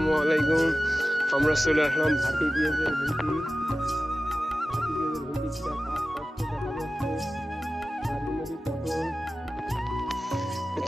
আসসালামাইকুম আমরা চলে আসলাম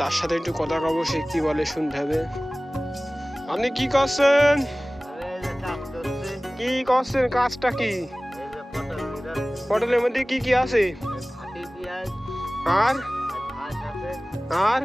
তার সাথে একটু কথা কব, সে কি বলে শুনতে হবে। আপনি কি করছেন? কি করছেন? কাজটা কি? পটলের মধ্যে কি কি আছে? আর? আর?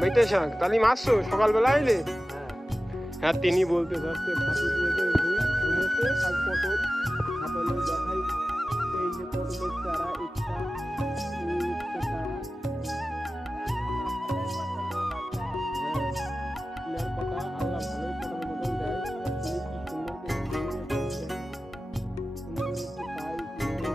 বেটে শাক তাহলে মারছো সকালবেলা আইলে হ্যাঁ। তিনি বলতে পারছে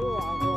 Oh,